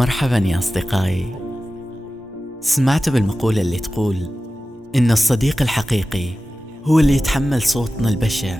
مرحبا يا أصدقائي. سمعت بالمقولة اللي تقول إن الصديق الحقيقي هو اللي يتحمل صوتنا البشع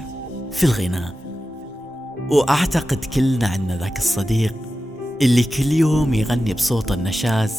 في الغناء. وأعتقد كلنا عنا ذاك الصديق اللي كل يوم يغني بصوت النشاز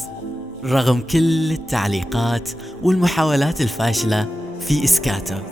رغم كل التعليقات والمحاولات الفاشلة في إسكاته.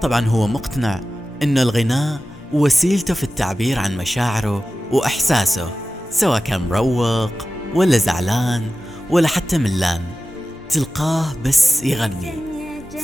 طبعا هو مقتنع إن الغناء وسيلته في التعبير عن مشاعره وإحساسه سواء كان مروق ولا زعلان ولا حتى ملان تلقاه بس يغني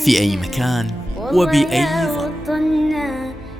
في أي مكان وبأي وطن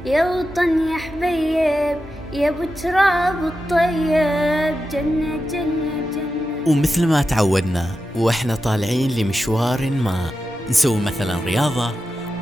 يا وطن يا حبيب يا أبو تراب الطيب. جنة جنة جنة. ومثل ما تعودنا وإحنا طالعين لمشوار ما نسوي مثلا رياضة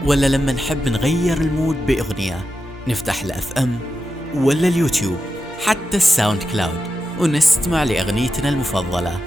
ولا لما نحب نغير ال mood بأغنية نفتح ال FM ولا اليوتيوب حتى الساوند كلاود. ونستمع لأغنيتنا المفضلة.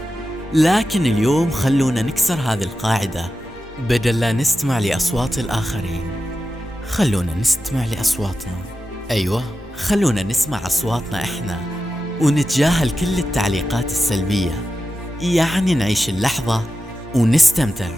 لكن اليوم خلونا نكسر هذه القاعدة. بدل لا نستمع لأصوات الآخرين خلونا نستمع لأصواتنا. أيوة خلونا نسمع أصواتنا إحنا ونتجاهل كل التعليقات السلبية. يعني نعيش اللحظة ونستمتع.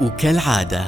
وكالعادة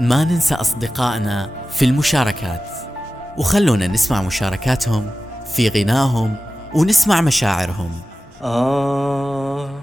ما ننسى أصدقائنا في المشاركات. وخلونا نسمع مشاركاتهم في غناهم ونسمع مشاعرهم. آه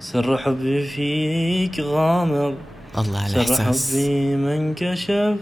سر حبي فيك غامض. الله على سر حبي ما انكشف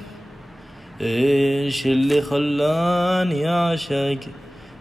إيش اللي خلاني اعشق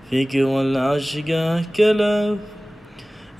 فيك والعشقه كلف.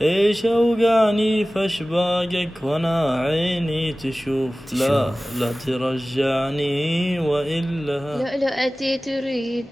إيش أوقعني في اشباقك وأنا عيني تشوف؟ لا لا ترجعني وإلا. لؤلؤتي تريد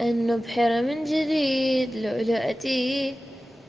أن نبحر من جديد. لؤلؤتي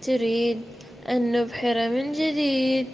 تريد أن نبحر من جديد.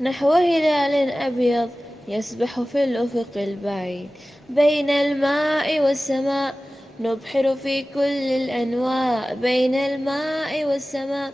نحو هلال أبيض يسبح في الأفق البعيد. بين الماء والسماء نبحر في كل الأنواع بين الماء والسماء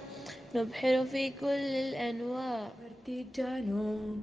نبحر في كل الأنواع Partigiano,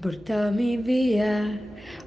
portami via.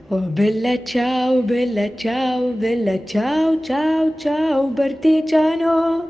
Oh bella ciao, bella ciao, bella ciao, ciao, ciao, partigiano,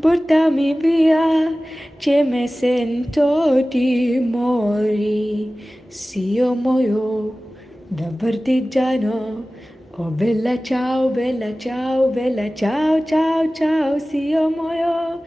portami via, che me sento di morire, se io muoio da partigiano. Oh bella ciao, bella ciao, bella ciao, ciao, ciao, se io muoio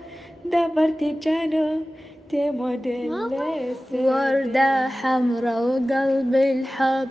partigiano. Temo delle وردة حمرا وقلب الحب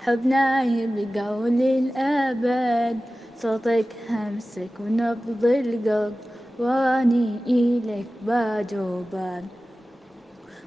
حبنا يبقى للأبد صوتك همسك ونبض القلب واني إليك باجوبان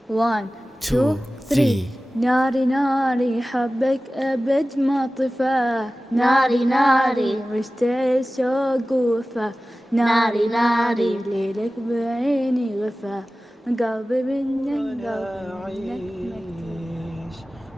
وان two, three. ناري ناري حبك أبد ما طفى. ناري ناري مشتعل شوق وفا ناري ناري ليلك بعيني غفا قلبي منك قلبي منك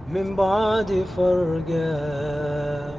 من بعد فرقك.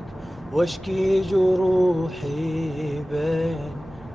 واشكي جروحي بين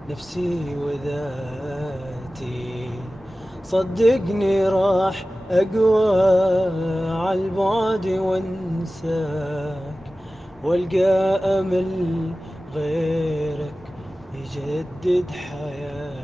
نفسي وذاتي. صدقني راح أقوى عالبعد وانساك والقى أمل غيرك يجدد حياتي.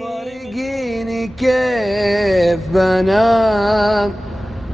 فارقيني كيف بنام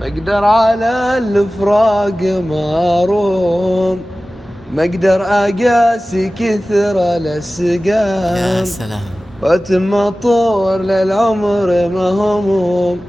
مقدر على الفراق ماروم مقدر أقاسي كثر يا الاسقام سلام. واتم طور للعمر مهموم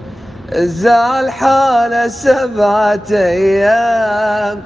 الزعل حاله سبعة أيام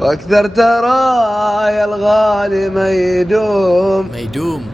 وأكثر ترى يا الغالي ما يدوم. ما يدوم.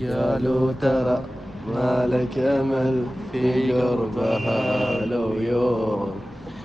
قالوا ترى ما لك أمل في قربها لو يوم.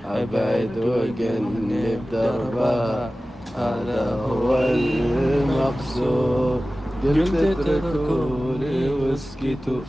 أبعد وقني بدربها هذا هو المقصود. قلت اتركوا لي واسكتوا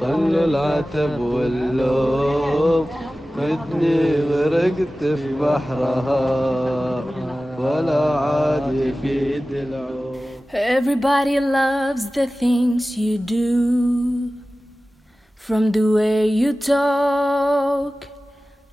خلوا العتب واللوم خدني غرقت في بحرها ولا عاد يفيد العوم Everybody loves the things you do. From the way you talk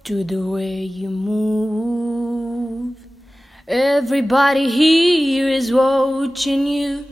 to the way you move. Everybody here is watching you.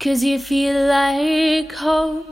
Cause you feel like home.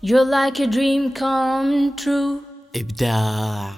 You're like a dream come true. إبداع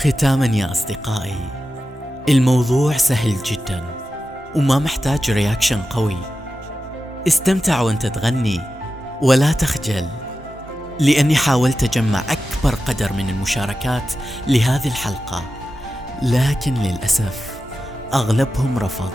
ختاما يا أصدقائي الموضوع سهل جدا وما محتاج رياكشن قوي استمتع وأنت تغني ولا تخجل لأني حاولت أجمع أكبر قدر من المشاركات لهذه الحلقة لكن للأسف أغلبهم رفض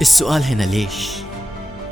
السؤال هنا ليش؟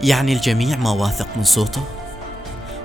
يعني الجميع ما واثق من صوته؟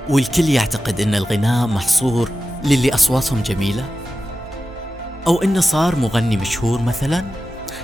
والكل يعتقد أن الغناء محصور للي أصواتهم جميلة؟ أو إنه صار مغني مشهور مثلا؟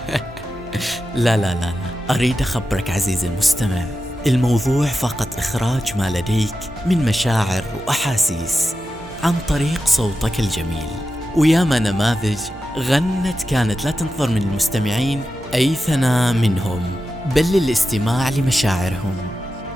لا لا لا لا أريد أخبرك عزيزي المستمع الموضوع فقط إخراج ما لديك من مشاعر وأحاسيس عن طريق صوتك الجميل وياما نماذج غنت كانت لا تنتظر من المستمعين أي ثناء منهم بل للاستماع لمشاعرهم.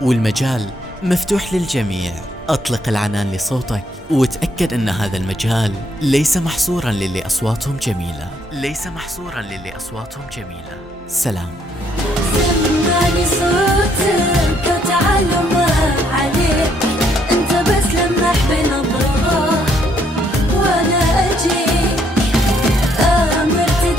والمجال مفتوح للجميع. أطلق العنان لصوتك وتأكد أن هذا المجال ليس محصورا للي أصواتهم جميلة. ليس محصورا للي أصواتهم جميلة. سلام. سمعني صوتك.